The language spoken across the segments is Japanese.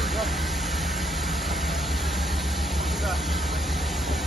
Thank you.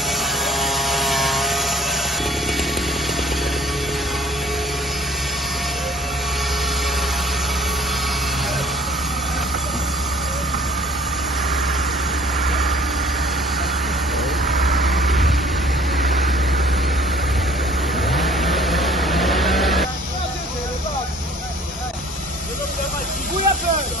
Cuídate.